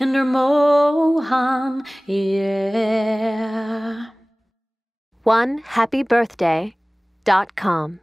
Mohan, yeah. One happy birthday dot com.